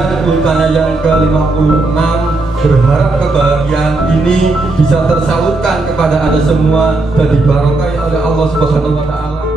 Kemudian urutannya yang ke-56 berharap kebahagiaan ini bisa tersalurkan kepada Anda semua dan dibarokai oleh Allah Subhanahu wa taala.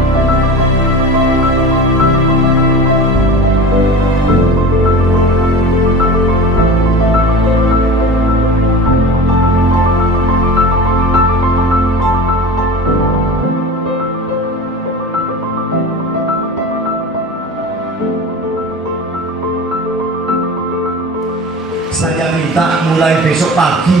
Saya minta mulai besok pagi.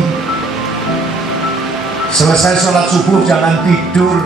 Selesai sholat subuh jangan tidur.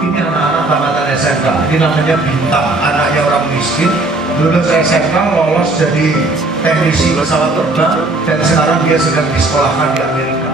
Ini anak-anak tamatan SMK Ini namanya bintang. Anaknya orang miskin. Lulus SMK lolos jadi teknisi pesawat terbang. Dan sekarang dia sedang disekolahkan di Amerika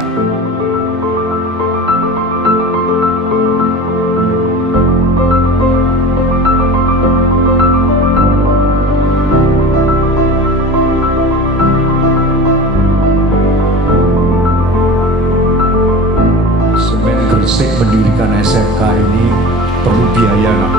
Gresik mendirikan SMK ini perlu biaya lah.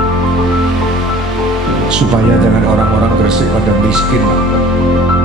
Supaya jangan orang-orang Gresik pada miskin lah.